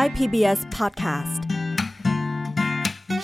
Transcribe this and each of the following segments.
Thai PBS Podcast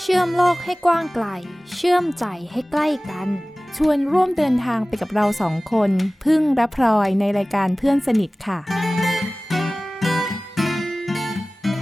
เชื่อมโลกให้กว้างไกล เชื่อมใจให้ใกล้กัน ชวนร่วมเดินทางไปกับเราสองคน พึ่งและพลอยในรายการเพื่อนสนิทค่ะ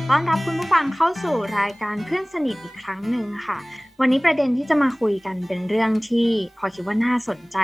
ต้อนรับคุณผู้ฟังเข้าสู่รายการเพื่อนสนิทอีกครั้งหนึ่งค่ะ วันนี้ประเด็นที่จะมาคุยกันเป็นเรื่องที่พอคิดว่าน่าสนใจ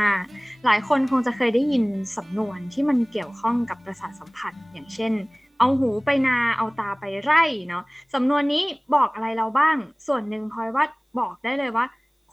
มากๆ หลายคนคงจะเคยได้ยินสำนวนที่มันเกี่ยวข้องกับประสาทสัมผัส อย่างเช่น เอาหูไปนาเอาตาไปไร่เนาะสำนวนนี้บอกอะไรเราบ้าง ส่วนหนึ่งพลอยว่าบอกได้เลยว่า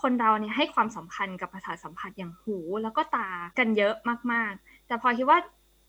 คนเราเนี่ยให้ความสำคัญกับประสาทสัมผัสอย่างหูแล้วก็ตากันเยอะมากๆ แต่พลอยคิดว่า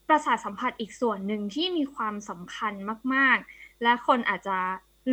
ประสาทสัมผัสอีกส่วนหนึ่งที่มีความสำคัญมากๆ และคนอาจจะ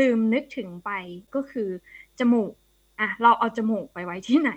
ลืมนึกถึงไปก็คือจมูกอะเราเอาจมูกไปไว้ที่ไหน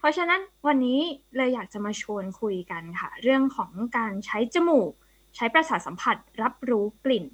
เพราะฉะนั้นวันนี้เลยอยากจะมาชวนคุยกันค่ะ เรื่องของการใช้จมูก ใช้ประสาทสัมผัสรับรู้กลิ่น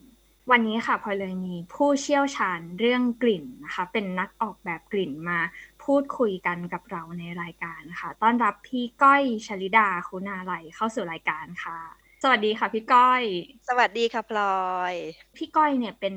วันนี้ค่ะพลอยเลยมีผู้เชี่ยวชาญเรื่องกลิ่นนะคะ เป็นนักออกแบบกลิ่นมาพูดคุยกันกับเราในรายการค่ะ ต้อนรับพี่ก้อยชลิดาคุณาไลเข้าสู่รายการค่ะ สวัสดีค่ะพี่ก้อย สวัสดีค่ะพลอย พี่ก้อยเนี่ยเป็น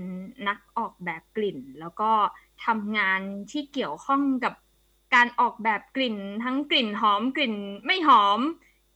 นักออกแบบกลิ่น แล้วก็ทำงานที่เกี่ยวข้องกับการออกแบบกลิ่น ทั้งกลิ่นหอมกลิ่นไม่หอม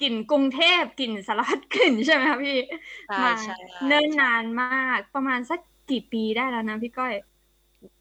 กลิ่นกรุงเทพกลิ่นสารพัดกลิ่นใช่ไหมคะพี่ใช่มาใช่เนิ่นนานมากประมาณสักกี่ปีได้แล้วนะพี่ก้อย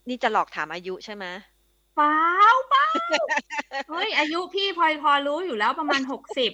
นี่จะหลอกถามอายุใช่ไหมเปล่าเปล่าเฮ้ยอายุพี่พลอยพอรู้อยู่แล้วประมาณหกสิบ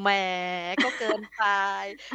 แหมก็เกินไป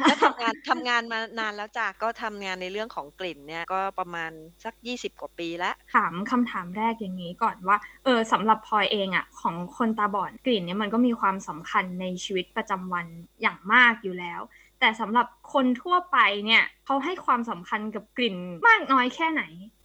แล้วทำงานทำงานมานานแล้วจ้ะก็ทำงานในเรื่องของกลิ่นเนี่ย ก็ประมาณสักยี่สิบกว่าปีแล้วถามคำถามแรกอย่างนี้ก่อนว่า เออสำหรับพลอยเองอะของคนตาบอดกลิ่นเนี่ยมันก็มีความสำคัญในชีวิตประจำวันอย่างมากอยู่แล้ว แต่สำหรับคนทั่วไปเนี่ยเขาให้ความสำคัญกับกลิ่นมากน้อยแค่ไหน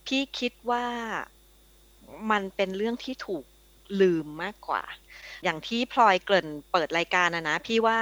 พี่คิดว่ามันเป็นเรื่องที่ถูก ลืมมากกว่า อย่างที่พลอยเกริ่นเปิดรายการนะนะ พี่ว่า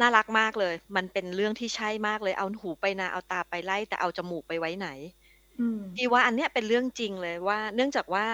น่ารักมากเลย มันเป็นเรื่องที่ใช่มากเลย เอาหูไปนา เอาตาไปไล่ แต่เอาจมูกไปไว้ไหนอืมพี่ว่าอันเนี้ยเป็นเรื่องจริงเลยว่า เนื่องจากว่า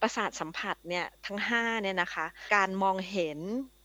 ประสาทสัมผัสเนี่ยทั้งห้าเนี่ยนะคะ การมองเห็น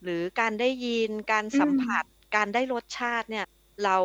หรือการได้ยิน การสัมผัส การได้รสชาติเนี่ย เรา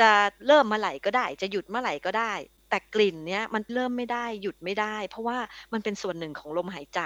จะเริ่มเมื่อไหร่ก็ได้ จะหยุดเมื่อไหร่ก็ได้ แต่กลิ่นเนี่ยมันเริ่มไม่ได้หยุดไม่ได้ เพราะว่ามันเป็นส่วนหนึ่งของลมหายใจ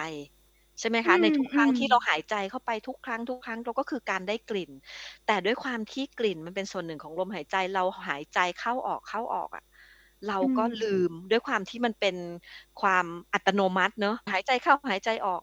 ใช่ไหมคะอืมในทุกครั้งอืมที่เราหายใจเข้าไปทุกครั้งทุกครั้งเราก็คือการได้กลิ่น แต่ด้วยความที่กลิ่นมันเป็นส่วนหนึ่งของลมหายใจ เราหายใจเข้าออกเข้าออกอะเราก็อืมลืมด้วยความที่มันเป็นความอัตโนมัติเนอะหายใจเข้าหายใจออก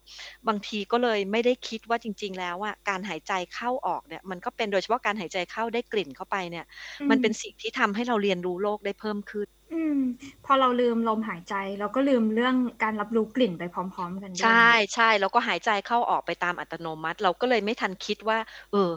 บางทีก็เลยไม่ได้คิดว่าจริง ๆ แล้วอะการหายใจเข้าออกเนี่ย มันก็เป็นโดยเฉพาะการหายใจเข้าได้กลิ่นเข้าไปเนี่ย มันเป็นสิ่งที่ทำให้เราเรียนรู้โลกได้เพิ่มขึ้นอื มพอเราลืมลมหายใจ เราก็ลืมเรื่องการรับรู้กลิ่นไปพร้อม ๆ กันด้วยใช่ใช่แล้วก็หายใจเข้าออกไปตามอัตโนมัติ เราก็เลยไม่ทันคิดว่า เออ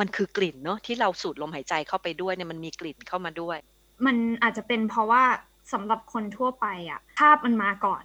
มันคือกลิ่นเนอะที่เราสูดลมหายใจเข้าไปด้วยเนี่ยมันมีกลิ่นเข้ามาด้วย มันอาจจะเป็นเพราะว่าสำหรับคนทั่วไปอะภาพมันมาก่อน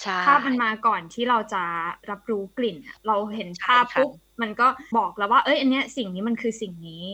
ใช่ภาพมันมาก่อนที่เราจะรับรู้กลิ่นอะเราเห็นภาพใช่ค่ะปุ๊บมันก็บอกแล้วว่า เอ้ยอันเนี้ยสิ่งนี้มันคือสิ่งนี้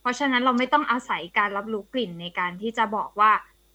เพราะฉะนั้นเราไม่ต้องอาศัยการรับรู้กลิ่นในการที่จะบอกว่า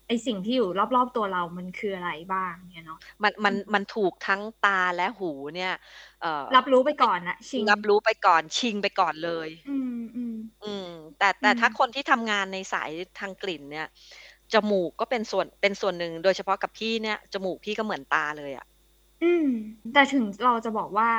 ไอสิ่งที่อยู่รอบๆตัวเรามันคืออะไรบ้างเนี่ยเนาะมันมันมันถูกทั้งตาและหูเนี่ยเอ่อรับรู้ไปก่อนนะชิงรับรู้ไปก่อนชิงไปก่อนเลย อืมอืมอืมแต่แต่อืมถ้าคนที่ทำงานในสายทางกลิ่นเนี่ยจมูกก็เป็นส่วนเป็นส่วนหนึ่งโดยเฉพาะกับพี่เนี่ยจมูกพี่ก็เหมือนตาเลยอะอืม แต่ถึงเราจะบอกว่า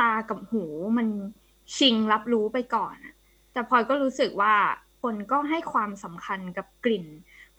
ตากับหูมันชิงรับรู้ไปก่อนอะแต่พลอยก็รู้สึกว่าคนก็ให้ความสำคัญกับกลิ่น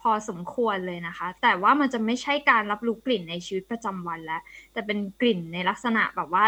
พอสมควรเลยนะคะ แต่ว่ามันจะไม่ใช่การรับรู้กลิ่นในชีวิตประจำวันแล้ว แต่เป็นกลิ่นในลักษณะแบบว่า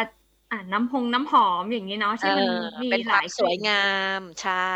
อ่าน้ำหงน้ำหอมอย่างนี้เนาะที่มันเออมีเป็นหควาลามยสวยงามใช่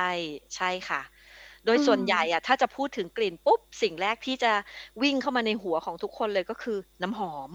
ใช่ค่ะ โดยอืมส่วนใหญ่อะถ้าจะพูดถึงกลิ่นปุ๊บสิ่งแรกที่จะวิ่งเข้ามาในหัวของทุกคนเลยก็คือน้ำหอม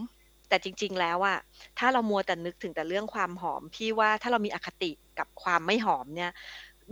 แต่จริง ๆ แล้วอะถ้าเรามัวแต่นึกถึงแต่เรื่องความหอม พี่ว่าถ้าเรามีอคติกับความไม่หอมเนี่ย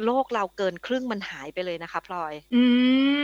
โลกเราเกินครึ่งมันหายไปเลยนะคะพลอย อื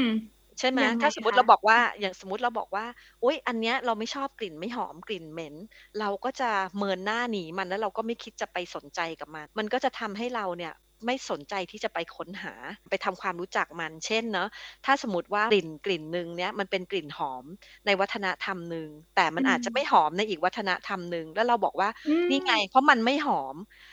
ม ใช่ไหมยังไงถ้าสมมติคะเราบอกว่าอย่างสมมติเราบอกว่าอุ๊ยอันเนี้ยเราไม่ชอบกลิ่นไม่หอมกลิ่นเหม็น เราก็จะเมินหน้าหนีมันแล้วเราก็ไม่คิดจะไปสนใจกับมัน มันก็จะทำให้เราเนี่ยไม่สนใจที่จะไปค้นหาไปทำความรู้จักมัน เช่นเนาะถ้าสมมติว่ากลิ่นกลิ่นหนึ่งเนี่ยมันเป็นกลิ่นหอมในวัฒนธรรมหนึ่งแต่มันอืมอาจจะไม่หอมในอีกวัฒนธรรมหนึ่งแล้วเราบอกว่าอืมนี่ไง เพราะมันไม่หอม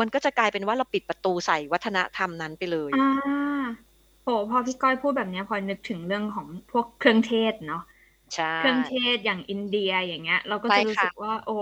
มันก็จะกลายเป็นว่าเราปิดประตูใส่วัฒนธรรมนั้นไปเลยอ่า โอ้พอพี่ก้อยพูดแบบนี้พอนึกถึงเรื่องของพวกเครื่องเทศเนาะใช่เครื่องเทศอย่างอินเดียอย่างเงี้ย เราก็ใช่จะรู้ค่ะสึกว่า โอ้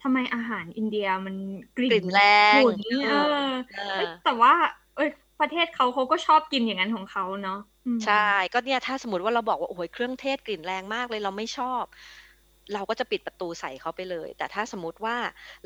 ทำไมอาหารอินเดียมันกลิ่กลิ่นแรงฉุนเออเอเอ้ยอแต่ว่า เอ้ยประเทศเขาเขาก็ชอบกินอย่างนั้นของเขาเนาะอืมใช่ ก็เนี่ยถ้าสมมติว่าเราบอกว่าโอ้โหเครื่องเทศกลิ่นแรงมากเลยเราไม่ชอบ เราก็จะปิดประตูใส่เขาไปเลย แต่ถ้าสมมติว่า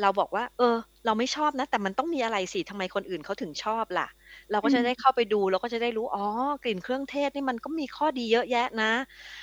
เราบอกว่า เออ เราไม่ชอบนะ แต่มันต้องมีอะไรสิทำไมคนอื่นเขาถึงชอบล่ะ เราก็จะได้เข้าไปดูเราก็จะได้รู้อ๋อกลิ่นเครื่องเทศนี่มันก็มีข้อดีเยอะแยะนะ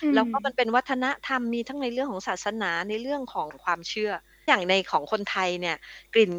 อืมแล้วก็มันเป็นวัฒนธรรมมีทั้งในเรื่องของศาสนาในเรื่องของความเชื่อ อย่างในของคนไทยเนี่ย กลิ่น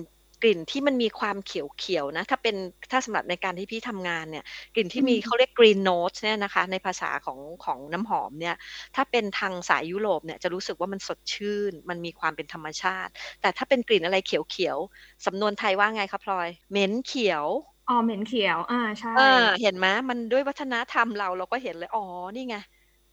กลิ่นที่มันมีความเขียวๆนะถ้าเป็นถ้าสำหรับในการที่พี่ทำงานเนี่ยกลิ่นที่มีอืมเขาเรียก green notes เนี่ยนะคะในภาษาของของน้ำหอมเนี่ยถ้าเป็นทางสายยุโรปเนี่ยจะรู้สึกว่ามันสดชื่น มันมีความเป็นธรรมชาติ แต่ถ้าเป็นกลิ่นอะไรเขียวๆสำนวนไทยว่าไงคะพลอยเหม็นเขียวอ๋อเหม็นเขียว อ่าใช่เออเห็นไหมมันด้วยวัฒนธรรมเราเราก็เห็นเลยอ๋อนี่ไง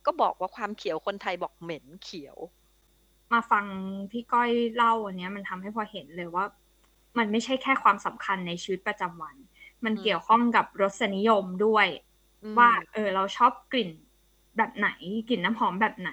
ก็บอกว่าความเขียวคนไทยบอกเหม็นเขียว มาฟังพี่ก้อยเล่าอันเนี้ยมันทำให้พอเห็นเลยว่า มันไม่ใช่แค่ความสำคัญในชีวิตประจำวัน มันอืมเกี่ยวข้องกับรสนิยมด้วยอืมว่าเออเราชอบกลิ่นแบบไหนกลิ่นน้ำหอมแบบไหน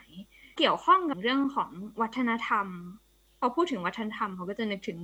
เกี่ยวข้องกับเรื่องของวัฒนธรรมพอพูดถึงวัฒนธรรมเขาก็จะนึกถึง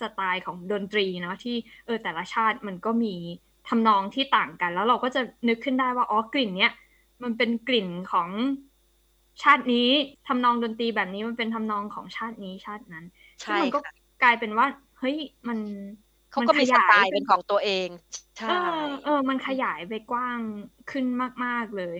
สไตล์ของดนตรีเนาะที่เออแต่ละชาติมันก็มีทำนองที่ต่างกัน แล้วเราก็จะนึกขึ้นได้ว่าอ๋อกลิ่นเนี้ยมันเป็นกลิ่นของชาตินี้ทำนองดนตรีแบบนี้มันเป็นทำนองของชาตินี้ชาตินั้นใช่ซึ่งมันก็ค่ะกลายเป็นว่า เฮ้ยมันเขาก็มีนขสยายไตล์เป็นของตัวเองใช่เออเออ มันขยายไปกว้างขึ้นมาก ๆ เลย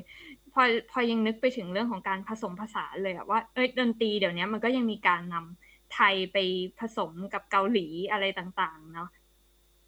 พอพอยังนึกไปถึงเรื่องของการผสมผสานเลยอะว่าเอ้ยดนตรีเดี๋ยวนี้มันก็ยังมีการนำไทยไปผสมกับเกาหลีอะไรต่าง ๆ เนาะ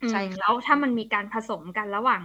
อืมใช่ค่ะแล้วถ้ามันมีการผสมกันระหว่าง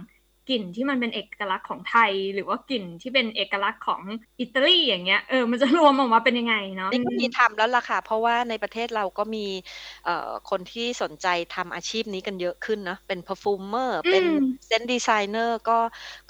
กลิ่นที่มันเป็นเอกลักษณ์ของไทย หรือว่ากลิ่นที่เป็นเอกลักษณ์ของอิตาลีอย่างเงี้ยเออมันจะรวมออกมาเป็นยังไงเนาะนี่ก็มีทำแล้วล่ะค่ะ เพราะว่าในประเทศเราก็มีเอ่อคนที่สนใจทำอาชีพนี้กันเยอะขึ้นเนอะเป็น perfumer เป็นอืมเซนดีไซเนอร์ก็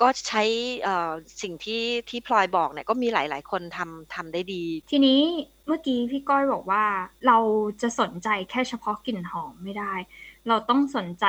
ก็ใช้เอ่อสิ่งที่ที่พลอยบอกเนี่ยก็มีหลาย ๆ คนทำทำได้ดี ทีนี้เมื่อกี้พี่ก้อยบอกว่าเราจะสนใจแค่เฉพาะกลิ่นหอมไม่ได้ เราต้องสนใจ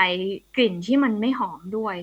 กลิ่นที่มันไม่หอมด้วย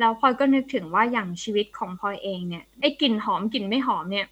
แล้วพลอยก็นึกถึงว่าอย่างชีวิตของพลอยเองเนี่ยไอ้กลิ่นหอมกลิ่นไม่หอมเนี่ย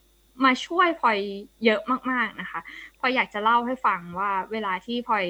มาช่วยพลอยเยอะมากๆนะคะพลอยอยากจะเล่าให้ฟังว่าเวลาที่พลอย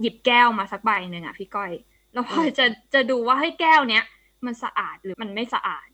หยิบแก้วมาสักใบหนึ่งอะพี่ก้อย แล้วพลอยจะจะดูว่าให้แก้วเนี้ยมันสะอาดหรือมันไม่สะอาด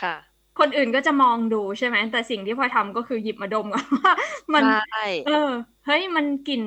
ค่ะ คนอื่นก็จะมองดูใช่ไหมแต่สิ่งที่พลอยทำก็คือหยิบมาดมก่อนว่ามันใช่เออเฮ้ยมันกลิ่น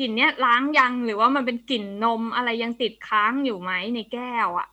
กลิ่นเนี้ยล้างยังหรือว่ามันเป็นกลิ่นนมอะไรยังติดค้างอยู่ไหมในแก้วอะ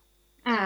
อ่า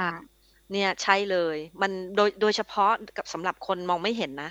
เนี่ยใช่เลย มันโดยโดยเฉพาะกับสำหรับคนมองไม่เห็นนะ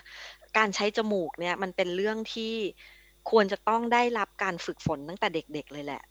การใช้จมูกเนี่ยมันเป็นเรื่องที่ควรจะต้องได้รับการฝึกฝนตั้งแต่เด็กๆเลยแหละ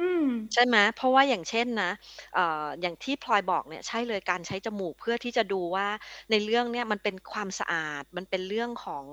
อืมใช่ไหมเพราะว่าอย่างเช่นนะเอ่ออย่างที่พลอยบอกเนี่ยใช่เลยการใช้จมูกเพื่อที่จะดูว่าในเรื่องเนี่ยมันเป็นความสะอาด มันเป็นเรื่องของ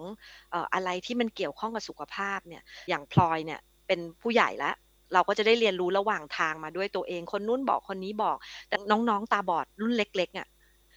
เอ่ออะไรที่มันเกี่ยวข้องกับสุขภาพเนี่ย อย่างพลอยเนี่ยเป็นผู้ใหญ่แล้ว เราก็จะได้เรียนรู้ระหว่างทางมาด้วยตัวเอง คนนู้นบอกคนนี้บอก แต่น้องๆตาบอดรุ่นเล็กๆอะ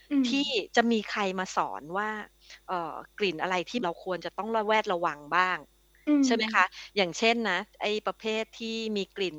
อืมที่จะมีใครมาสอนว่า เอ่อกลิ่นอะไรที่เราควรจะต้องระแวดระวังบ้างอืใช่ไหมคะ อย่างเช่นนะไอ้ประเภทที่มีกลิ่น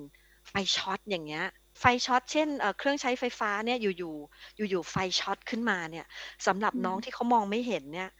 ไฟช็อตอย่างเงี้ยไฟช็อตเช่นเอ่อเครื่องใช้ไฟฟ้าเนี่ยอยู่ๆอยู่ๆไฟช็อตขึ้นมาเนี่ยสำหรับอืมน้องที่เขามองไม่เห็นเนี่ย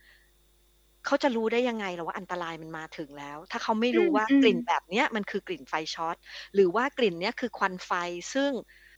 เขาจะรู้ได้ยังไงหรอว่าอันตรายมันมาถึงแล้ว ถ้าเขาไม่รู้อืมว่าอืมกลิ่นแบบเนี้ยมันคือกลิ่นไฟช็อตหรือว่ากลิ่นเนี้ยคือควันไฟ ซึ่ง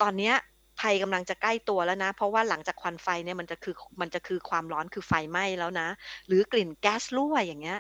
ตอนเนี้ยภัยกำลังจะใกล้ตัวแล้วนะ เพราะว่าหลังจากควันไฟเนี่ยมันจะคือมันจะคือความร้อนคือไฟไหม้แล้วนะ หรือกลิ่นแก๊สรั่วอย่างเงี้ย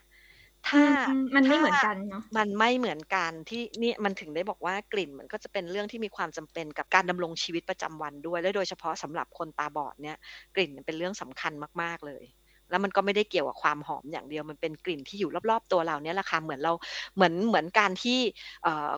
ถ้าอืมมันไม่เหมือนถ้ากันเนาะมันไม่เหมือนกันที่นี่มันถึงได้บอกว่ากลิ่นมันก็จะเป็นเรื่องที่มีความจำเป็นกับการดำรงชีวิตประจำวันด้วย และโดยเฉพาะสำหรับคนตาบอดเนี่ยกลิ่นเป็นเรื่องสำคัญมาก ๆเลย แล้วมันก็ไม่ได้เกี่ยวกับความหอมอย่างเดียว มันเป็นกลิ่นที่อยู่รอบๆ ตัวเราเนี่ยแหละค่ะเหมือนเราเหมือนเหมือนการที่เอ่อ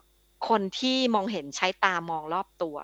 คนที่มองเห็นใช้ตามองรอบตัว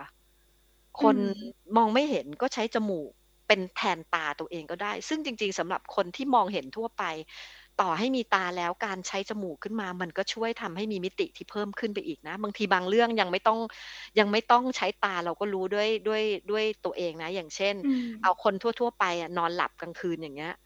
คนอืมมองไม่เห็นก็ใช้จมูกเป็นแทนตาตัวเองก็ได้ ซึ่งจริง ๆสำหรับคนที่มองเห็นทั่วไป ต่อให้มีตาแล้วการใช้จมูกขึ้นมา มันก็ช่วยทำให้มีมิติที่เพิ่มขึ้นไปอีกนะ บางทีบางเรื่องยังไม่ต้องยังไม่ต้องใช้ตาเราก็รู้ด้วยด้วยด้วยตัวเองนะ อย่างเช่นอืมเอาคนทั่ว ๆ ไปอะนอนหลับกลางคืนอย่างเงี้ยอืม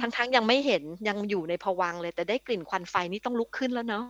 ทั้งๆยังไม่เห็นยังอยู่ในภวังค์เลย แต่ได้กลิ่นควันไฟนี่ต้องลุกขึ้นแล้วเนาะ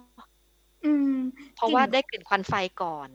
อืมเพราะกลิ่นว่าได้กลิ่นควันไฟก่อน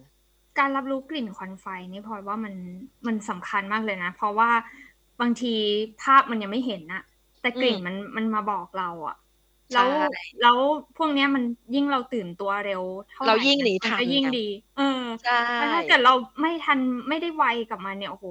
การรับรู้กลิ่นควันไฟนี่พลอยว่ามันมันสำคัญมากเลยนะ เพราะว่าบางทีภาพมันยังไม่เห็นนะแต่กลิ่นมันมันมาบอกเราอะแล้วแล้วพวกเนี้ยมันยิ่งเราตื่นตัวเร็วเท่าไหร่เรายิ่งหนีทันก็ยิ่งดี เออใช่ถ้าเกิดเราไม่ทันไม่ได้ไวกับมันเนี่ยโอ้โห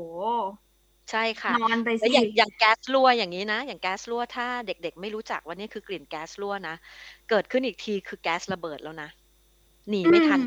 ใช่ค่ะนอนไปสิอย่างอย่างแก๊สรั่วอย่างนี้นะ อย่างแก๊สรั่วถ้าเด็กๆ ไม่รู้จักว่านี่คือกลิ่นแก๊สรั่วนะ เกิดขึ้นอีกทีคือแก๊สระเบิดแล้วนะ หนีไม่ทัน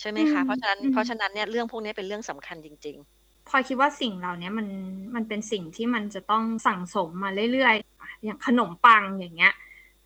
ใช่ไหมคะ เพราะฉะนั้นเพราะฉะนั้นเนี่ยเรื่องพวกนี้เป็นเรื่องสำคัญจริง ๆ พอคิดว่าสิ่งเหล่านี้มันมันเป็นสิ่งที่มันจะต้องสั่งสมมาเรื่อยๆ อย่างขนมปังอย่างเงี้ย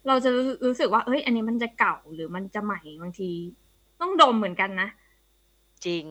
เราจะรู้สึกว่าเอ้ย อันนี้มันจะเก่าหรือมันจะใหม่บางที ต้องดมเหมือนกันนะ จริง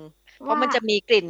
เพราะมันจะมีกลิ่น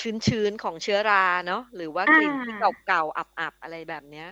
ชื้นๆของเชื้อราเนาะหรือว่ากลิ่นที่เก่าๆอับๆอะไรแบบเนี้ย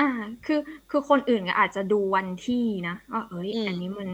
อ่า คือคือคนอื่นก็อาจจะดูวันที่นะว่าเอ้ยอันนี้มัน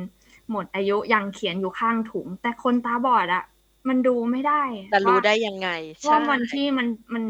หมดอายุยังเขียนอยู่ข้างถุง แต่คนตาบอดอะมันดูไม่ได้แต่รู้ได้ยังไงว่าวันที่มันมัน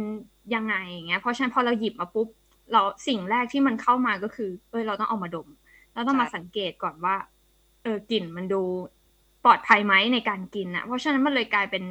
ยังไงอย่างเงี้ยเพราะฉะนั้นพอเราหยิบมาปุ๊บเราสิ่งแรกที่มันเข้ามาก็คือ เอ้ยเราต้องเอามาดม เราต้องมาสังเกตก่อนว่า เออกลิ่นมันดู ปลอดภัยไหมในการกินอะเพราะฉะนั้นมันเลยกลายเป็น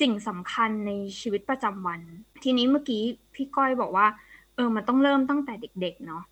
สิ่งสำคัญในชีวิตประจำวัน ทีนี้เมื่อกี้พี่ก้อยบอกว่า เออมันต้องเริ่มตั้งแต่เด็ก ๆ เนาะ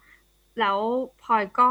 แล้วพลอยก็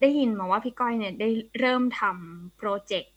ได้ยินมาว่าพี่ก้อยเนี่ยได้เริ่มทำโปรเจกต์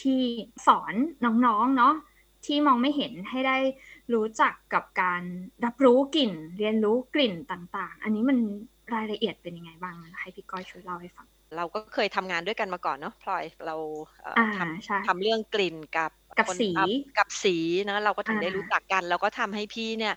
ที่สอนน้องๆเนาะที่มองไม่เห็นให้ได้รู้จักกับการรับรู้กลิ่น เรียนรู้กลิ่นต่าง ๆ อันนี้มันรายละเอียดเป็นยังไงบ้างให้พี่ก้อยช่วยเล่าให้ฟัง เราก็เคยทำงานด้วยกันมาก่อนเนาะพลอยเราทำทำเรื่องกลิ่นกับกับสีกับสีนะเราก็ถึงได้รู้จักกัน แล้วก็ทำให้พี่เนี่ย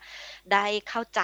ได้เข้าใจ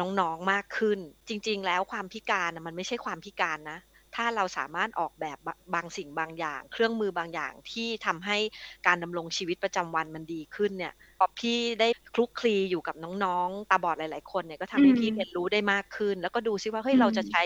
น้องๆมากขึ้น จริง ๆ แล้วความพิการมันไม่ใช่ความพิการนะ ถ้าเราสามารถออกแบบบางสิ่งบางอย่าง เครื่องมือบางอย่างที่ทำให้การดำรงชีวิตประจำวันมันดีขึ้นเนี่ย พอพี่ได้คลุกคลีอยู่กับน้องๆ ตาบอดหลายๆคนเนี่ยก็ทำให้พี่เรียนรู้ได้มากขึ้น แล้วก็ดูซิว่าเฮ้ยเราจะใช้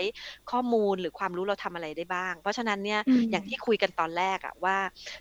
ข้อมูลหรือความรู้เราทำอะไรได้บ้าง เพราะฉะนั้นเนี่ยอย่างที่คุยกันตอนแรกอะว่า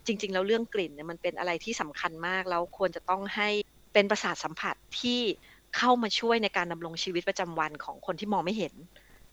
จริง ๆ แล้วเรื่องกลิ่นเนี่ยมันเป็นอะไรที่สำคัญมากแล้วควรจะต้องให้เป็นประสาทสัมผัสที่เข้ามาช่วยในการดำรงชีวิตประจำวันของคนที่มองไม่เห็น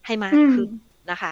ให้มากขึ้นนะคะ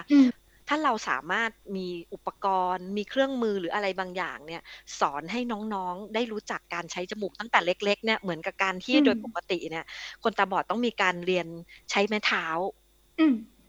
ถ้าเราสามารถมีอุปกรณ์ มีเครื่องมือหรืออะไรบางอย่างเนี่ยสอนให้น้องๆได้รู้จักการใช้จมูกตั้งแต่เล็กๆเนี่ยเหมือนกับการที่โดยปกติเนี่ยคนตาบอดต้องมีการเรียนใช้ไม้เท้า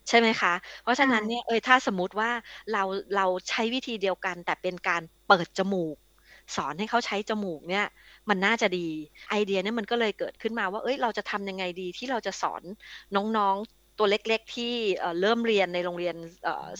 ใช่ไหมคะ เพราะฉะนั้นเนี่ยเออถ้าสมมติว่าเราเราใช้วิธีเดียวกัน แต่เป็นการเปิดจมูก สอนให้เขาใช้จมูกเนี่ยมันน่าจะดีไอเดียเนี่ยมันก็เลยเกิดขึ้นมาว่า เอ้ยเราจะทำยังไงดีที่เราจะสอนน้อง ตัวเล็กๆ ที่เริ่มเรียนในโรงเรียน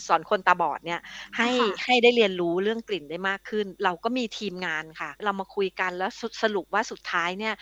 สอนคนตาบอดเนี่ยให้ให้ได้เรียนรู้เรื่องกลิ่นได้มากขึ้น เราก็มีทีมงานค่ะ เรามาคุยกันแล้วสรุปว่าสุดท้ายเนี่ย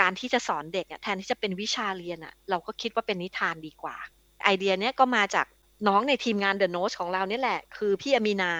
การที่จะสอนเด็กแทนที่จะเป็นวิชาเรียนอะเราก็คิดว่าเป็นนิทานดีกว่า ไอเดียเนี้ยก็มาจากน้องในทีมงาน The Nose ของเราเนี่ยแหละ คือพี่อามีนา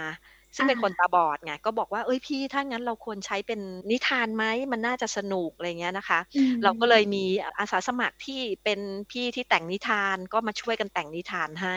ซึ่งเป็นคนตาบอดไงก็บอกว่าเอ้ยพี่ถ้างั้นเราควรใช้เป็นนิทานไหมมันน่าจะสนุกอะไรเงี้ยนะคะ เราก็เลยมีอาสาสมัครที่เป็นพี่ที่แต่งนิทานก็มาช่วยกันแต่งนิทานให้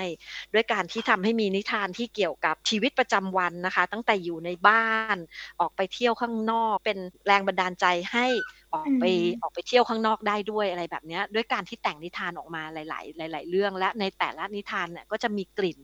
ด้วยการที่ทำให้มีนิทานที่เกี่ยวกับชีวิตประจำวันนะคะ ตั้งแต่อยู่ในบ้านออกไปเที่ยวข้างนอกเป็นแรงบันดาลใจให้ออกไปออกไปเที่ยวข้างนอกได้ด้วยอะไรแบบนี้ด้วยการที่แต่งนิทานออกมาหลาย ๆ หลาย ๆ เรื่องและในแต่ละนิทานเนี่ยก็จะมีกลิ่น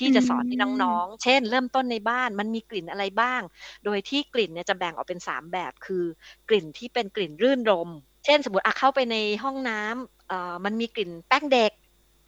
ที่จะสอนให้น้องๆ เช่น เริ่มต้นในบ้านมันมีกลิ่นอะไรบ้าง โดยที่กลิ่นเนี่ยจะแบ่งออกเป็น 3 แบบ คือกลิ่นที่เป็นกลิ่นรื่นรม เช่น สมมติอะเข้าไปในห้องน้ำเอ่อมันมีกลิ่นแป้งเด็ก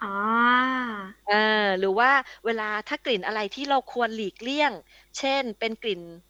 อ่าเออหรือว่าเวลาถ้ากลิ่นอะไรที่เราควรหลีกเลี่ยง เช่น เป็นกลิ่นเอ่อ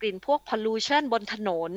กลิ่นพวก pollution บนถนน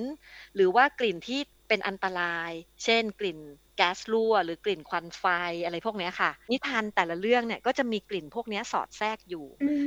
หรือว่ากลิ่นที่เป็นอันตราย เช่น กลิ่นแก๊สรั่วหรือกลิ่นควันไฟอะไรพวกนี้ค่ะ นิทานแต่ละเรื่องเนี่ยก็จะมีกลิ่นพวกนี้สอดแทรกอยู่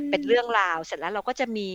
เป็นเรื่องราว เสร็จแล้วเราก็จะมี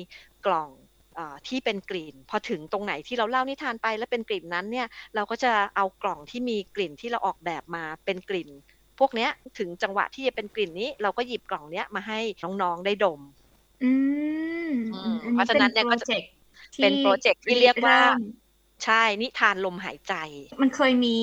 กล่องอที่เป็นกลิ่น พอถึงตรงไหนที่เราเล่านิทานไปแล้วเป็นกลิ่นนั้นเนี่ยเราก็จะเอากล่องที่มีกลิ่นที่เราออกแบบมาเป็นกลิ่น พวกนี้ถึงจังหวะที่จะเป็นกลิ่นนี้ เราก็หยิบกล่องเนี้ยมาให้น้องๆได้ดม เพราะฉะนั้นเนี่ยก็จะเป็นโปรเจกต์ที่เรียกว่า ใช่นิทานลมหายใจ มันเคยมี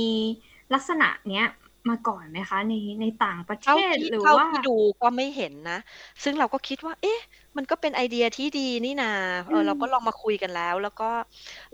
ลักษณะเนี้ยมาก่อนไหมคะ ในในต่างประเทศหรือว่าที่ดูก็ไม่เห็นนะ ซึ่งเราก็คิดว่า เอ๊ะ มมันก็เป็นไอเดียที่ดีนี่นาเออเราก็ลองมาคุยกันแล้ว แล้วก็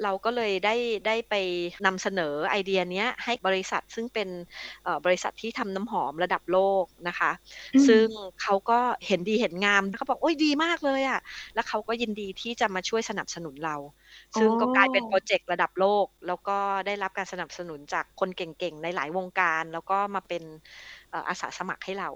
เราก็เลยได้ได้ไปนำเสนอไอเดียเนี้ยให้บริษัทซึ่งเป็นบริษัทที่ทำน้ำหอมระดับโลกนะคะ ซึ่งเขาก็เห็นดีเห็นงามเขาบอกโอ้ยดีมากเลยอะแล้วเขาก็ยินดีที่จะมาช่วยสนับสนุนเรา ซึ่งก็กลายเป็นโปรเจกต์ระดับโลก แล้วก็ได้รับการสนับสนุนจากคนเก่งๆในหลายวงการ แล้วก็มาเป็นอาสาสมัครให้เรา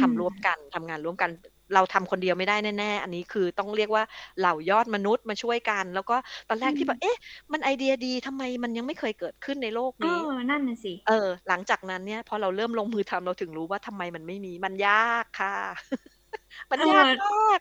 ทำร่วมกันทำงานร่วมกัน เราทำคนเดียวไม่ได้แน่ๆ อันนี้คือต้องเรียกว่าเหล่ายอดมนุษย์มาช่วยกัน แล้วก็ตอนแรกที่แบบเอ๊ะ มันไอเดียดีทำไมมันยังไม่เคยเกิดขึ้นในโลกนี้เออนั่นน่ะสิเออ หลังจากนั้นเนี่ยพอเราเริ่มลงมือทำเราถึงรู้ว่าทำไมมันไม่มีมันยากค่ะ มันยากมาก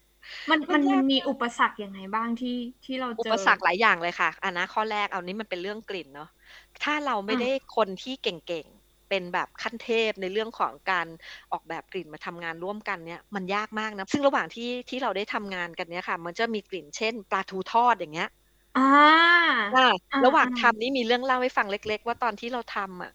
มันมันมีอุปสรรคยังไงบ้างที่ที่เราเจออุปสรรคหลายอย่างเลยค่ะอันนะข้อแรกเอานี้มันเป็นเรื่องกลิ่นเนาะถ้าเราไม่ได้คนที่เก่ง เป็นแบบขั้นเทพในเรื่องของการออกแบบกลิ่นมาทำงานร่วมกันเนี่ยมันยากมากนะซึ่งระหว่างที่ที่เราได้ทำงานกันเนี่ยค่ะ มันจะมีกลิ่นเช่นปลาทูทอดอย่างเงี้ยอ่าระหว่างทำนี่มีเรื่องเล่าให้ฟังเล็ก ๆ ว่าตอนที่เราทำอะ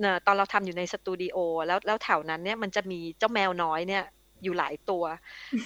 เนตอนเราทำอยู่ในสตูดิโอแล้วแล้วแถวนั้นเนี่ยมันจะมีเจ้าแมวน้อยเนี่ยอยู่หลายตัว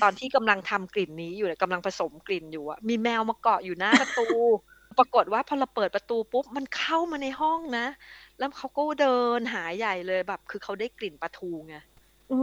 ตอนที่กำลังทำกลิ่นนี้อยู่กำลังผสมกลิ่นอยู่อะมีแมวมาเกาะอยู่หน้าประตู ปรากฏว่าพอเราเปิดประตูปุ๊บมันเข้ามาในห้องนะ แล้วเขาก็เดินหาใหญ่เลยแบบ คือเขาได้กลิ่นปลาทูไงโอ้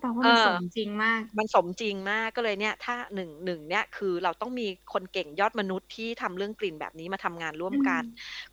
แปลว่ามันสมจริงมาก มันสมจริงมากก็เลยเนี่ย ถ้าหนึ่งหนึ่งเนี่ยคือเราต้องมีคนเก่งยอดมนุษย์ที่ทำเรื่องกลิ่นแบบนี้มาทำงานร่วมกัน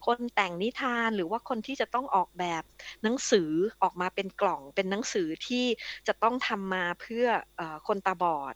คนแต่งนิทานหรือว่าคนที่จะต้องออกแบบหนังสือออกมาเป็นกล่องเป็นหนังสือที่จะต้องทำมาเพื่ออคนตาบอด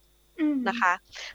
นะคะ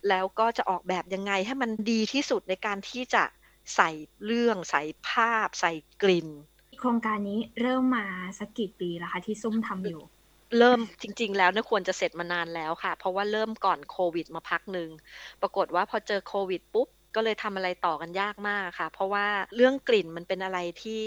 แล้วก็จะออกแบบยังไงให้มันดีที่สุดในการที่จะใส่เรื่องใส่ภาพ ใส่กลิ่น โครงการนี้เริ่มมาสักกี่ปีแล้วคะที่ซุ่มทำอยู่ เริ่มจริง ๆ แล้วเนี่ยควรจะเสร็จมานานแล้วค่ะ เพราะว่าเริ่มก่อนโควิดมาพักหนึ่งปรากฏว่าพอเจอโควิดปุ๊บก็เลยทำอะไรต่อกันยากมากค่ะ เพราะว่าเรื่องกลิ่นมันเป็นอะไรที่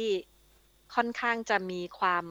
ค่อนข้างจะมีความ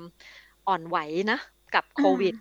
อ่อนไหวนะ กับโควิด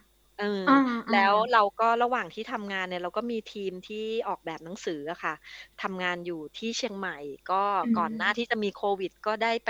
ออแล้วเราก็ระหว่างที่ทำงานเนี่ย เราก็มีทีมที่ออกแบบหนังสืออะค่ะทำงานอยู่ที่เชียงใหม่ ก็ก่อนหน้าที่จะมีโควิด ก็ได้ไป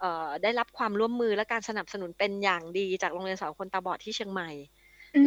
เอ่อได้รับความร่วมมือและการสนับสนุนเป็นอย่างดีจากโรงเรียนสอนคนตาบอดที่เชียงใหม่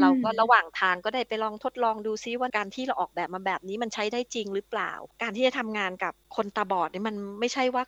เราก็ระหว่างทางก็ได้ไปลองทดลองดูซิว่าการที่เราออกแบบมาแบบนี้มันใช้ได้จริงหรือเปล่า การที่จะทำงานกับคนตาบอดนี่มันไม่ใช่ว่า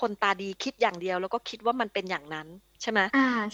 คนตาดีคิดอย่างเดียว แล้วก็คิดว่ามันเป็นอย่างนั้นใช่ไหม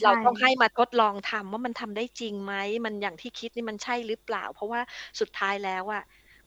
เราต้องให้มาทดลองทำว่ามันทำได้จริงไหมมันอย่างที่คิดนี่มันใช่หรือเปล่า เพราะว่าสุดท้ายแล้วอะ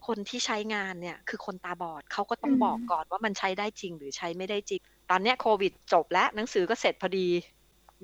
คนที่ใช้งานเนี่ยคือคนตาบอดเขาก็ต้องบอกก่อนว่ามันใช้ได้จริงหรือใช้ไม่ได้จริง ตอนนี้โควิดจบแล้วหนังสือก็เสร็จพอดี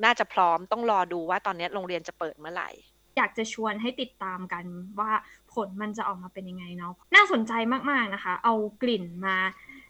น่าจะพร้อมต้องรอดูว่าตอนนี้โรงเรียนจะเปิดเมื่อไหร่ อยากจะชวนให้ติดตามกันว่าผลมันจะออกมาเป็นยังไงเนาะน่าสนใจมากๆนะคะ เอากลิ่นมา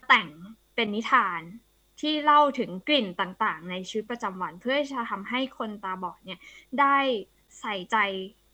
แต่งเป็นนิทาน ที่เล่าถึงกลิ่นต่างๆ ในชีวิตประจำวัน เพื่อจะทำให้คนตาบอดเนี่ยได้ใส่ใจ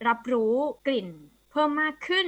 รับรู้กลิ่นเพิ่มมากขึ้น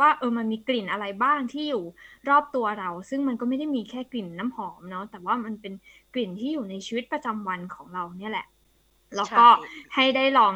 ว่าเออมันมีกลิ่นอะไรบ้างที่อยู่รอบตัวเรา ซึ่งมันก็ไม่ได้มีแค่กลิ่นน้ำหอมเนาะแต่ว่ามันเป็นกลิ่นที่อยู่ในชีวิตประจำวันของเราเนี่ยแหละ แล้วก็ให้ได้ลอง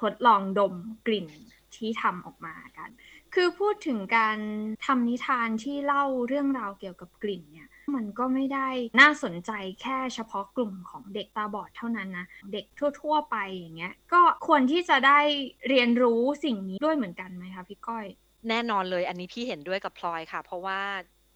ทดลองดมกลิ่นที่ทำออกมากัน คือพูดถึงการทำนิทานที่เล่าเรื่องราวเกี่ยวกับกลิ่นเนี่ย มันก็ไม่ได้น่าสนใจแค่เฉพาะกลุ่มของเด็กตาบอดเท่านั้นนะ เด็กทั่ว ๆ ไปอย่างเงี้ย ก็ควรที่จะได้เรียนรู้สิ่งนี้ด้วยเหมือนกันไหมคะพี่ก้อย แน่นอนเลยอันนี้พี่เห็นด้วยกับพลอยค่ะ เพราะว่า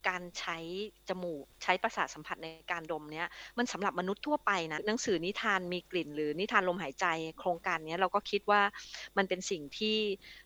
การใช้จมูกใช้ประสาทสัมผัสในการดมเนี้ยมันสำหรับมนุษย์ทั่วไปนะหนังสือนิทานมีกลิ่น หรือนิทานลมหายใจโครงการนี้เราก็คิดว่ามันเป็นสิ่งที่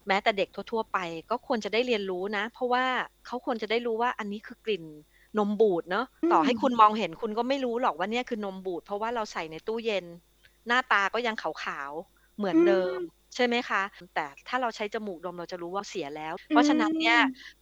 แม้แต่เด็กทั่ว ๆ ไป ก็ควรจะได้เรียนรู้นะ เพราะว่าเขาควรจะได้รู้ว่าอันนี้คือกลิ่น นมบูดเนาะต่อให้คุณมองเห็นคุณก็ไม่รู้หรอกว่าเนี่ยคือนมบูด เพราะว่าเราใส่ในตู้เย็น หน้าตาก็ยังขาวๆเหมือนเดิมใช่ไหมคะ แต่ถ้าเราใช้จมูกดมเราจะรู้ว่าเสียแล้ว เพราะฉะนั้นเนี่ย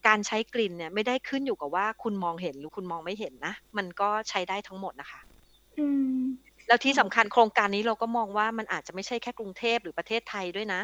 การใช้กลิ่นเนี่ยไม่ได้ขึ้นอยู่กับว่าคุณมองเห็นหรือคุณมองไม่เห็นนะ มันก็ใช้ได้ทั้งหมดนะคะอืมแล้วที่สำคัญโครงการนี้เราก็มองว่ามันอาจจะไม่ใช่แค่กรุงเทพหรือประเทศไทยด้วยนะ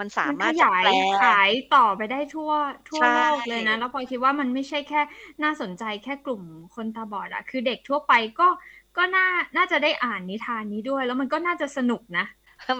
มันสามารถจะแปลขายต่อไปได้ทั่วทั่วโลกเลยนะ แล้วพอคิดว่ามันไม่ใช่แค่น่าสนใจแค่กลุ่มคนตาบอดอะคือเด็กทั่วไปก็ก็น่าน่าจะได้อ่านนิทานนี้ด้วย แล้วมันก็น่าจะสนุกนะ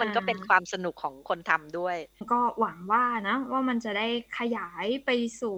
มันก็เป็นความสนุกของคนทำด้วย ก็หวังว่านะ ว่ามันจะได้ขยายไปสู่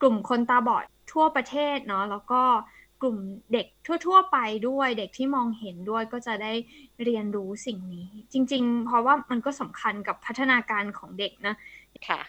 กลุ่มคนตาบอดทั่วประเทศเนาะแล้วก็ กลุ่มเด็กทั่ว ๆ ไปด้วย เด็กที่มองเห็นด้วยก็จะได้เรียนรู้สิ่งนี้ จริง ๆ เพราะว่ามันก็สำคัญกับพัฒนาการของเด็กนะค่ะ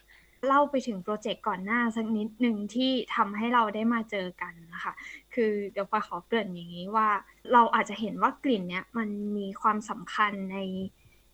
เล่าไปถึงโปรเจกต์ก่อนหน้าสักนิดหนึ่งที่ทำให้เราได้มาเจอกันนะคะคือเดี๋ยวพอขอเกริ่นอย่างนี้ว่า เราอาจจะเห็นว่ากลิ่นเนี้ยมันมีความสำคัญใน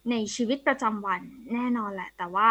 ในชีวิตประจำวันแน่นอนแหละ แต่ว่า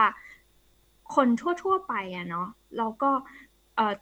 คนทั่ว ๆ ไปอะเนาะเราก็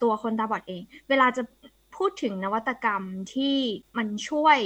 ตัวคนตาบอดเอง เวลาจะ พูดถึงนวัตกรรมที่มันช่วย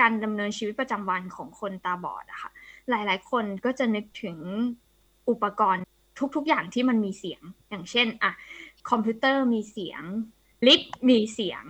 การดำเนินชีวิตประจำวันของคนตาบอดอะค่ะ หลายๆ คนก็จะนึกถึงอุปกรณ์ทุกๆ อย่างที่มันมีเสียง อย่างเช่นอะคอมพิวเตอร์มีเสียง ลิฟต์มีเสียง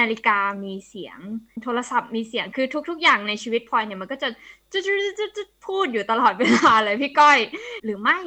นาฬิกามีเสียง โทรศัพท์มีเสียงคือทุก ๆ อย่างในชีวิตพลอยเนี่ยมันก็จะจะจะจะพูดอยู่ตลอดเวลาเลยพี่ก้อย หรือไม่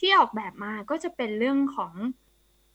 ที่ออกแบบมาก็จะเป็นเรื่องของ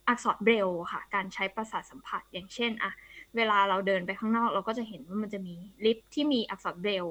อักษรเบรลค่ะ การใช้ประสาทสัมผัส อย่างเช่นอะเวลาเราเดินไปข้างนอก เราก็จะเห็นว่ามันจะมีลิฟต์ที่มีอักษรเบรล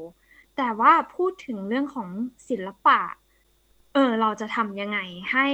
แต่ว่าพูดถึงเรื่องของศิลปะ เออ เราจะทำยังไงให้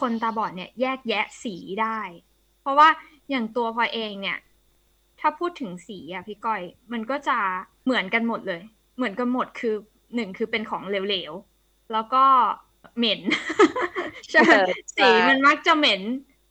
คนตาบอดเนี่ยแยกแยะสีได้ เพราะว่าอย่างตัวพอเองเนี่ย ถ้าพูดถึงสีอะพี่ก้อย มันก็จะเหมือนกันหมดเลย เหมือนกันหมดคือหนึ่งคือเป็นของเหลวๆ แล้วก็เหม็น ใช่สีมันมักจะเหม็น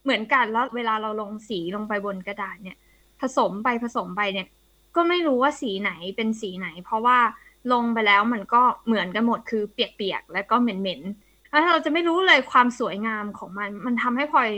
เหมือนกันแล้วเวลาเราลงสีลงไปบนกระดาษเนี่ย ผสมไปผสมไปเนี่ย ก็ไม่รู้ว่าสีไหนเป็นสีไหน เพราะว่าลงไปแล้วมันก็เหมือนกันหมดคือเปียกๆแล้วก็เหม็นๆแล้วเราจะไม่รู้เลยความสวยงามของมัน มันทำให้พลอย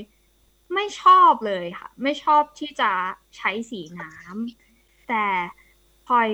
ไม่ชอบเลยค่ะ ไม่ชอบที่จะใช้สีน้ำแต่พลอย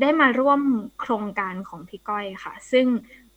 ได้มาร่วมโครงการของพี่ก้อยค่ะ ซึ่ง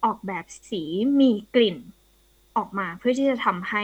ออกแบบสีมีกลิ่น ออกมาเพื่อที่จะทำให้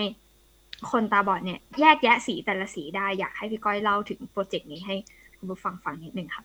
คนตาบอดเนี่ยแยกแยะสีแต่ละสีได้อยากให้พี่ก้อยเล่าถึงโปรเจกต์นี้ให้คุณผู้ฟังฟังนิดนึงค่ะ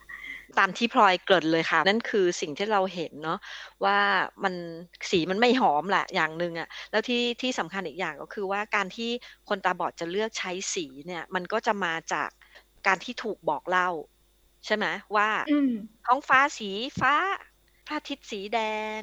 ตามที่พลอยเกิดเลยค่ะ นั่นคือสิ่งที่เราเห็นเนาะว่ามันสีมันไม่หอมแหละอย่างหนึ่งอะแล้วที่ที่สำคัญอีกอย่างก็คือว่าการที่คนตาบอดจะเลือกใช้สีเนี่ยมันก็จะมาจากการที่ถูกบอกเล่า ใช่ไหมว่าท้องฟ้าสีฟ้าพระอาทิตย์สีแดง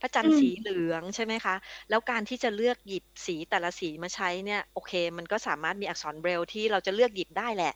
พระจันทร์สีเหลืองใช่ไหมคะ แล้วการที่จะเลือกหยิบสีแต่ละสีมาใช้เนี่ยโอเค มันก็สามารถมีอักษรเบรลที่เราจะเลือกหยิบได้แหละ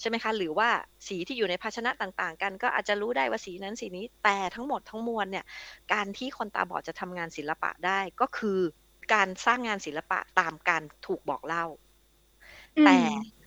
ใช่ไหมคะ หรือว่าสีที่อยู่ในภาชนะต่างๆ กัน ก็อาจจะรู้ได้ว่าสีนั้นสีนี้ แต่ทั้งหมดทั้งมวลเนี่ย การที่คนตาบอดจะทำงานศิลปะได้ก็คือการสร้างงานศิลปะตามการถูกบอกเล่า แต่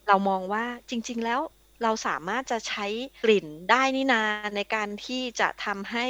เรามองว่าจริง ๆ แล้วเราสามารถจะใช้กลิ่นได้นี่นาในการที่จะทำให้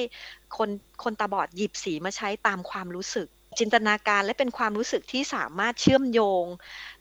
คนคนตาบอดหยิบสีมาใช้ตามความรู้สึก จินตนาการและเป็นความรู้สึกที่สามารถเชื่อมโยง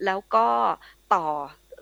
แล้วก็ต่อ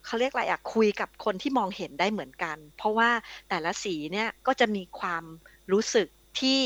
เขาเรียกอะไรอะคุยกับคนที่มองเห็นได้เหมือนกัน เพราะว่าแต่ละสีเนี่ยก็จะมีความรู้สึกที่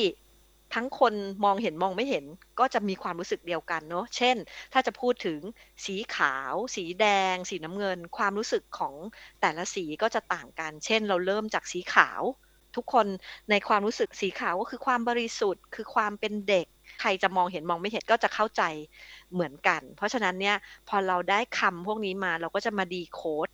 ทั้งคนมองเห็นมองไม่เห็นก็จะมีความรู้สึกเดียวกันเนาะ เช่น ถ้าจะพูดถึงสีขาว สีแดง สีน้ำเงิน ความรู้สึกของแต่ละสีก็จะต่างกัน เช่น เราเริ่มจากสีขาว ทุกคนในความรู้สึกสีขาวก็คือความบริสุทธิ์ คือความเป็นเด็ก ใครจะมองเห็นมองไม่เห็นก็จะเข้าใจเหมือนกัน เพราะฉะนั้นเนี่ยพอเราได้คำพวกนี้มาเราก็จะมาดีโคด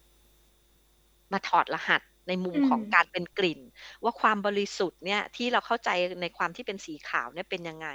มาถอดรหัสในมุมของการเป็นกลิ่น ว่าความบริสุทธิ์เนี่ยที่เราเข้าใจในความที่เป็นสีขาวเนี่ยเป็นยังไง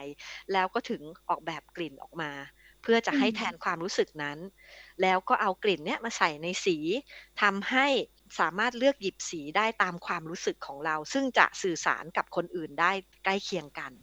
แล้วก็ถึงออกแบบกลิ่นออกมา เพื่อจะให้แทนความรู้สึกนั้น แล้วก็เอากลิ่นเนี่ยมาใส่ในสีทำให้ สามารถเลือกหยิบสีได้ตามความรู้สึกของเรา ซึ่งจะสื่อสารกับคนอื่นได้ใกล้เคียงกัน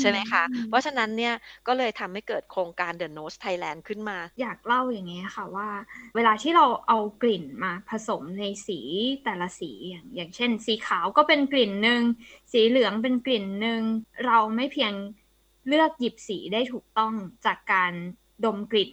ใช่ไหมคะ เพราะฉะนั้นเนี่ยก็เลยทำให้เกิดโครงการ The Nose Thailand ขึ้นมา อยากเล่าอย่างนี้ค่ะว่า เวลาที่เราเอากลิ่นมาผสมในสีแต่ละสีอย่างอย่างเช่น สีขาวก็เป็นกลิ่นหนึ่งสีเหลืองเป็นกลิ่นหนึ่งเราไม่เพียงเลือกหยิบสีได้ถูกต้องจากการดมกลิ่น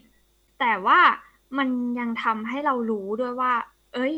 แต่ว่ามันยังทำให้เรารู้ด้วยว่า เอ้ย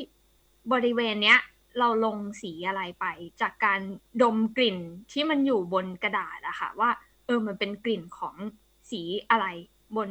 บริเวณเนี้ย เราลงสีอะไรไป จากการดมกลิ่นที่มันอยู่บนกระดาษอะค่ะ ว่า เออมันเป็นกลิ่นของสีอะไรบน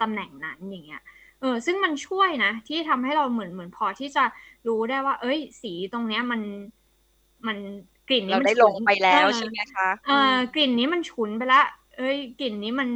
ตำแหน่งนั้นอย่างเงี้ยเออซึ่งมันช่วยนะ ที่ทำให้เราเหมือนเหมือนพอที่จะรู้ได้ว่า เอ้ย สีตรงเนี้ยมันมันกลิ่นนี้มันได้ลงไปแล้วใช่ไหมคะอ่ากลิ่นนี้มันฉุนไปละ เอ้ย กลิ่นนี้มัน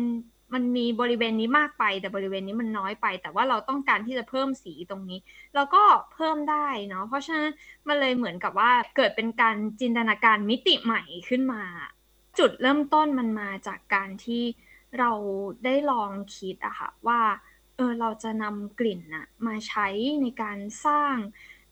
มันมีบริเวณนี้มากไป แต่บริเวณนี้มันน้อยไป แต่ว่าเราต้องการที่จะเพิ่มสีตรงนี้ เราก็เพิ่มได้เนาะเพราะฉะนั้นมันเลยเหมือนกับว่าเกิดเป็นการจินตนาการมิติใหม่ขึ้นมา จุดเริ่มต้นมันมาจากการที่เราได้ลองคิดอะค่ะว่าเออเราจะนำกลิ่นอะมาใช้ในการสร้าง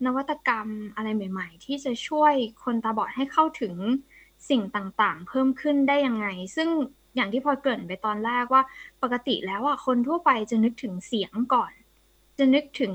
นวัตกรรมอะไรใหม่ ๆ ที่จะช่วยคนตาบอดให้เข้าถึงสิ่งต่างๆ เพิ่มขึ้นได้ยังไง ซึ่ง อย่างที่พลอยเกริ่นไปตอนแรกว่า ปกติแล้วอะคนทั่วไปจะนึกถึงเสียงก่อน จะนึกถึง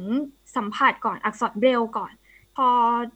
สัมผัสก่อนอักษรเบรลก่อน พอ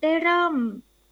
ได้เริ่ม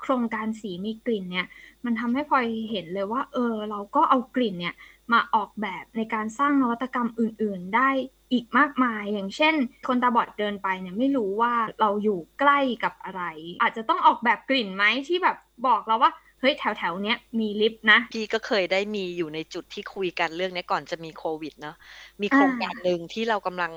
โครงการสีมีกลิ่นเนี่ย มันทำให้พลอยเห็นเลยว่า เออ เราก็เอากลิ่นเนี่ยมาออกแบบในการสร้างนวัตกรรมอื่น ๆ ได้อีกมากมาย อย่างเช่น คนตาบอดเดินไปเนี่ยไม่รู้ว่าเราอยู่ใกล้กับอะไร อาจจะต้องออกแบบกลิ่นไหมที่แบบบอกเราว่า เฮ้ยแถวแถวเนี้ยมีลิฟต์นะ พี่ก็เคยได้มีอยู่ในจุดที่คุยกันเรื่องนี้ก่อนจะมีโควิดเนาะมีโครงการหนึ่งที่เรากำลัง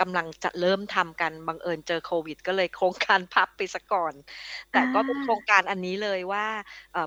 กำลังจะเริ่มทำกันบังเอิญเจอโควิด ก็เลยโครงการพับไปซะก่อน แต่ก็เป็นโครงการอันนี้เลยว่า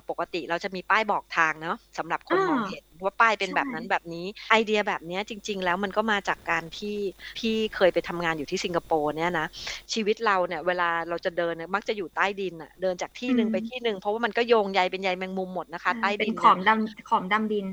ปกติเราจะมีป้ายบอกทางเนาะสำหรับคนมองเห็น ว่าป้ายเป็นแบบนั้นแบบนี้ ไอเดียแบบนี้จริง ๆ แล้วมันก็มาจากการที่พี่เคยไปทำงานอยู่ที่สิงคโปร์เนี่ยนะชีวิตเราเนี่ยเวลาเราจะเดินเนี่ยมักจะอยู่ใต้ดินอะเดินจากที่หนึ่งไปที่หนึ่งเพราะว่ามันก็โยงใยเป็นใยแมงมุมหมดนะคะใต้ดินขอมดำขอมดำดิน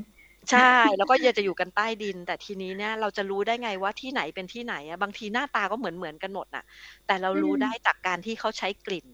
ใช่ แล้วก็จะอยู่กันใต้ดิน แต่ทีนี้เนี่ยเราจะรู้ได้ไงว่าที่ไหนเป็นที่ไหนอะบางทีหน้าตาก็เหมือนเหมือนกันหมดน่ะ แต่เรารู้ได้จากการที่เขาใช้กลิ่น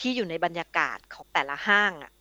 ที่อยู่ในบรรยากาศของแต่ละห้างอะ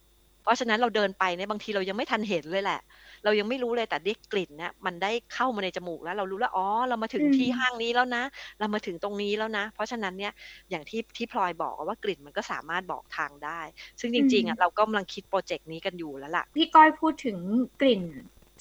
เพราะฉะนั้นเราเดินไปเนี่ยบางทีเรายังไม่ทันเห็นเลยแหละ เรายังไม่รู้เลยแต่ได้กลิ่นเนี่ยมันได้เข้ามาในจมูกแล้วเรารู้แล้วอ๋อเรามาถึงที่ห้างนี้แล้วนะ เรามาถึงตรงนี้แล้วนะ เพราะฉะนั้นเนี่ยอย่างที่ที่พลอยบอกว่ากลิ่นมันก็สามารถบอกทางได้ ซึ่งจริงๆอะเราก็กำลังคิดโปรเจกต์นี้กันอยู่แล้วล่ะพี่ก้อยพูดถึงกลิ่น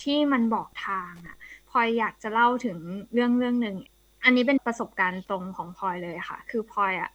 ที่มันบอกทางอะพลอยอยากจะเล่าถึงเรื่องเรื่องหนึ่งอันนี้เป็นประสบการณ์ตรงของพลอยเลยค่ะ คือพลอยอะ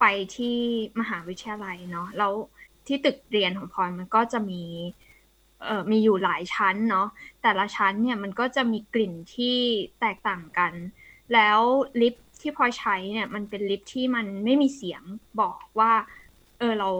ไปที่มหาวิทยาลัยเนาะแล้วที่ตึกเรียนของพลอยมันก็จะมีเอ่อ มีอยู่หลายชั้นเนาะแต่ละชั้นเนี่ยมันก็จะมีกลิ่นที่แตกต่างกัน แล้วลิฟที่พลอยใช้เนี่ยมันเป็นลิฟที่มันไม่มีเสียงบอกว่าเออเรา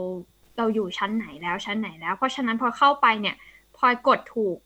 เราอยู่ชั้นไหนแล้วชั้นไหนแล้ว เพราะฉะนั้นพอเข้าไปเนี่ยพลอยกดถูก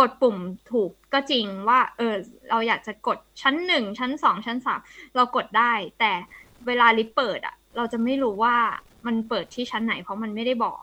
กดปุ่มถูกก็จริงว่าเออเราอยากจะกดชั้นหนึ่งชั้นสองชั้นสามเรากดได้ แต่เวลาลิฟเปิดอะเราจะไม่รู้ว่ามันเปิดที่ชั้นไหนเพราะมันไม่ได้บอก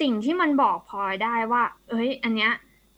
สิ่งที่มันบอกพลอยได้ว่า เอ้ย อันเนี้ย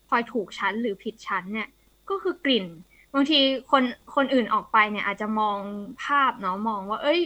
พลอยถูกชั้นหรือผิดชั้นเนี่ย ก็คือกลิ่น บางทีคนคนอื่นออกไปเนี่ย อาจจะมองภาพเนาะมองว่า เอ้ย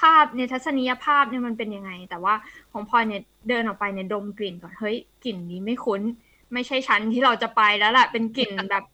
ภาพในทัศนียภาพเนี่ยมันเป็นยังไง แต่ว่าของพลอยเนี่ยเดินออกไปเนี่ยดมกลิ่นก่อนเฮ้ยกลิ่นนี้ไม่คุ้น ไม่ใช่ชั้นที่เราจะไปแล้วแหละเป็นกลิ่นแบบ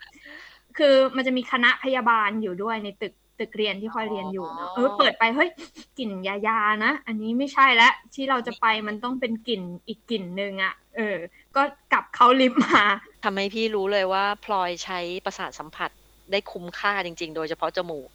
คือมันจะมีคณะพยาบาลอยู่ด้วยในตึก ตึกเรียนที่พลอยเรียนอยู่เนาะเออเปิดไปเฮ้ยกลิ่นยายานะ อันนี้ไม่ใช่แล้วที่เราจะไปมันต้องเป็นกลิ่นอีกกลิ่นหนึ่งอะ่ะ เออ ก็กลับเขาลิฟต์มาทำให้พี่รู้เลยว่าพลอยใช้ประสาทสัมผัสได้คุ้มค่าจริง ๆ โดยเฉพาะจมูก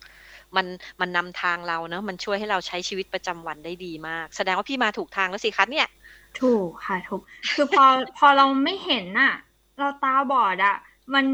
มันมันนำทางเราเนาะมันช่วยให้เราใช้ชีวิตประจำวันได้ดีมาก แสดงว่าพี่มาถูกทางแล้วสิคะเนี่ย ถูกค่ะถูกคือพอพอเราไม่เห็นน่ะ เราตาบอดอะมัน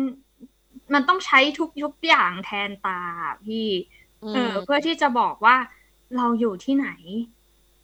มันต้องใช้ทุกยุกอย่างแทนตาพี่เออเพื่อที่จะบอกว่าเราอยู่ที่ไหน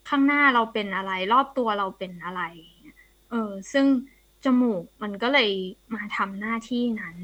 ข้างหน้าเราเป็นอะไร รอบตัวเราเป็นอะไรเออซึ่งจมูกมันก็เลยมาทำหน้าที่นั้น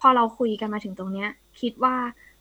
พอเราคุยกันมาถึงตรงเนี้ย คิดว่า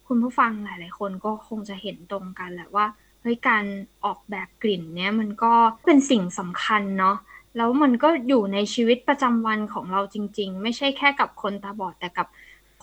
คุณผู้ฟังหลาย ๆ คนก็คงจะเห็นตรงกันแหละว่าเฮ้ยการออกแบบกลิ่นเนี้ยมันก็เป็นสิ่งสำคัญเนาะแล้วมันก็อยู่ในชีวิตประจำวันของเราจริง ๆ ไม่ใช่แค่กับคนตาบอดแต่กับ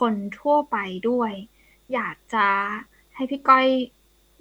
คนทั่วไปด้วย อยากจะให้พี่ก้อย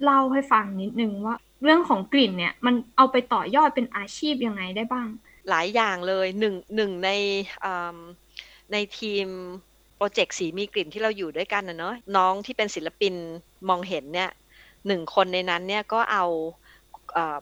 เล่าให้ฟังนิดนึงว่า เรื่องของกลิ่นเนี่ยมันเอาไปต่อยอดเป็นอาชีพยังไงได้บ้าง หลายอย่างเลยหนึ่งหนึ่งในในทีมโปรเจกต์สีมีกลิ่นที่เราอยู่ด้วยกันนะเนาะน้องที่เป็นศิลปินมองเห็นเนี่ยหนึ่งคนในนั้นเนี่ยก็เอา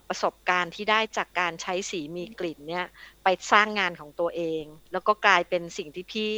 ประสบการณ์ที่ได้จากการใช้สีมีกลิ่นเนี่ยไปสร้างงานของตัวเอง แล้วก็กลายเป็นสิ่งที่พี่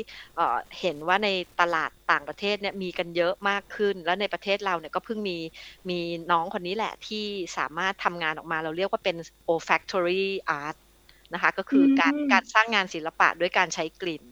เห็นว่าในตลาดต่างประเทศเนี่ยมีกันเยอะมากขึ้น แล้วในประเทศเราเนี่ยก็เพิ่งมีมีน้องคนนี้แหละที่สามารถทำงานออกมาเราเรียกว่าเป็น olfactory art นะคะก็คือการการสร้างงานศิลปะด้วยการใช้กลิ่น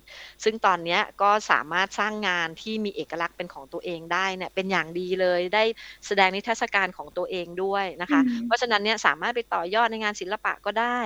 ซึ่งตอนนี้ก็สามารถสร้างงานที่มีเอกลักษณ์เป็นของตัวเองได้เนี่ยเป็นอย่างดีเลยได้แสดงนิทรรศการของตัวเองด้วยนะคะ เพราะฉะนั้นเนี่ยสามารถไปต่อยอดในงานศิลปะก็ได้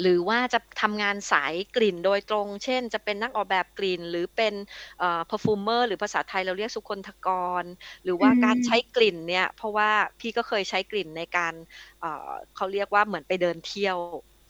หรือว่าจะทำงานสายกลิ่นโดยตรง เช่น จะเป็นนักออกแบบกลิ่น หรือเป็นเอ่อ perfumer หรือภาษาไทยเราเรียกสุคนทกร หรือว่าการใช้กลิ่นเนี่ย เพราะว่าพี่ก็เคยใช้กลิ่นในการเอ่อเขาเรียกว่าเหมือนไปเดินเที่ยว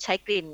ใช้กลิ่น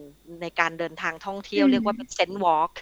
ในการเดินทางท่องเที่ยวเรียกว่าเป็นเซนต์วอล์ก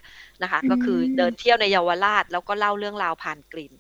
นะคะก็คือเดินเที่ยวในเยาวราช แล้วก็เล่าเรื่องราวผ่านกลิ่น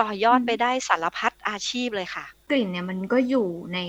ต่อยอดไปได้สารพัดอาชีพเลยค่ะ กลิ่นเนี่ยมันก็อยู่ใน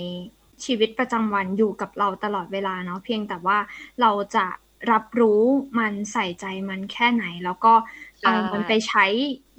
ชีวิตประจำวันอยู่กับเราตลอดเวลาเนาะเพียงแต่ว่าเราจะรับรู้มันใส่ใจมันแค่ไหน แล้วก็เอามันไปใช้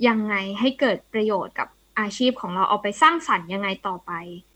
ยังไงให้เกิดประโยชน์กับอาชีพของเราเอาไปสร้างสรรค์ยังไงต่อไป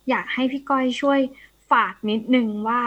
อยากให้พี่ก้อยช่วยฝากนิดนึงว่า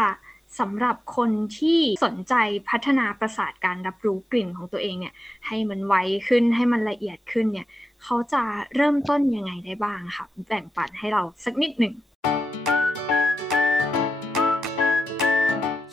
สำหรับคนที่สนใจพัฒนาประสาทการรับรู้กลิ่นของตัวเองเนี่ย ให้มันไวขึ้นให้มันละเอียดขึ้นเนี่ยเขาจะเริ่มต้นยังไงได้บ้างค่ะแบ่งปันให้เราสักนิดหนึ่ง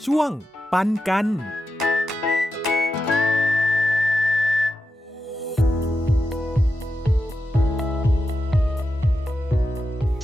ช่วยปันกัน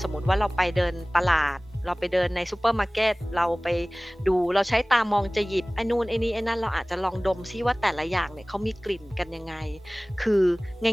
สมมติว่าเราไปเดินตลาด เราไปเดินในซูเปอร์มาร์เก็ตเราไปดูเราใช้ตามองจะหยิบไอ้นู่นไอ้นี่ไอ้นั่นเราอาจจะลองดมซิว่าแต่ละอย่างเนี่ยเขามีกลิ่นกันยังไง คือ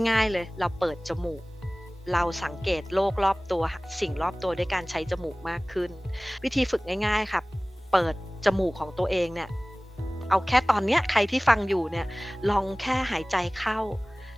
ง่าย ๆเลยเราเปิดจมูก เราสังเกตโลกรอบตัวสิ่งรอบตัวด้วยการใช้จมูกมากขึ้น วิธีฝึกง่าย ๆค่ะเปิดจมูกของตัวเองเนี่ยเอาแค่ตอนเนี้ยใครที่ฟังอยู่เนี่ยลองแค่หายใจเข้า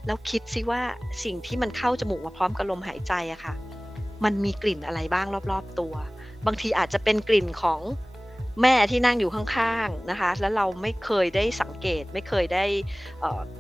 แล้วคิดซิว่าสิ่งที่มันเข้าจมูกมาพร้อมกับลมหายใจอะค่ะ มันมีกลิ่นอะไรบ้างรอบ ๆตัว บางทีอาจจะเป็นกลิ่นของแม่ที่นั่งอยู่ข้างๆนะคะ แล้วเราไม่เคยได้สังเกตไม่เคยได้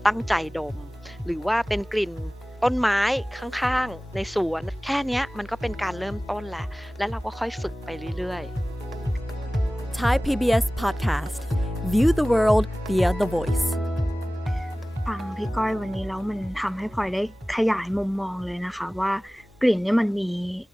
ตั้งใจดม หรือว่าเป็นกลิ่นต้นไม้ข้างๆ ในสวน แค่นี้มันก็เป็นการเริ่มต้นแล้วแล้วเราก็ค่อยฝึกไปเรื่อยๆ Thai PBS Podcast View the world via the voice ฟังพี่ก้อยวันนี้แล้วมันทำให้พลอยได้ขยายมุมมองเลยนะคะว่า กลิ่นเนี่ยมันมี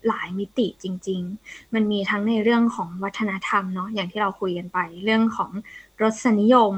หลายมิติจริง ๆ มันมีทั้งในเรื่องของวัฒนธรรมเนาะอย่างที่เราคุยกันไป เรื่องของรสนิยม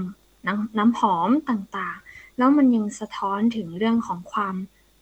น้ำน้ำหอมต่างๆ แล้วมันยังสะท้อนถึงเรื่องของความ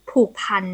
ผูกพัน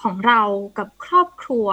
ของเรากับครอบครัว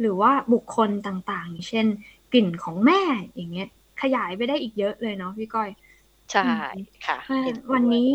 หรือว่าบุคคลต่างๆอย่างเช่น กลิ่นของแม่อย่างเงี้ย ขยายไปได้อีกเยอะเลยเนาะพี่ก้อย ใช่ค่ะ วันนี้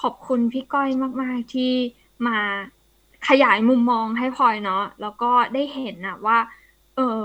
ขอบคุณพี่ก้อยมาก ๆ ที่มา ขยายมุมมองให้พลอยเนาะแล้วก็ได้เห็นอะว่า เออ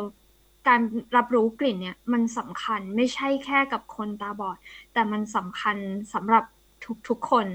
การรับรู้กลิ่นเนี่ย มันสำคัญไม่ใช่แค่กับคนตาบอด แต่มันสำคัญสำหรับทุกๆคน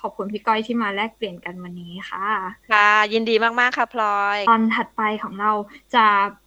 ขอบคุณพี่ก้อยที่มาแลกเปลี่ยนกันวันนี้ค่ะ ค่ะ ยินดีมาก ๆ ค่ะพลอย ตอนถัดไปของเราจะ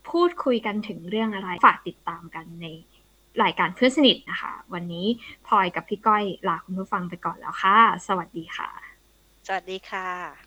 พูดคุยกันถึงเรื่องอะไร ฝากติดตามกันในรายการเพื่อนสนิทนะคะ วันนี้พลอยกับพี่ก้อยลาคุณผู้ฟังไปก่อนแล้วค่ะ สวัสดีค่ะ สวัสดีค่ะ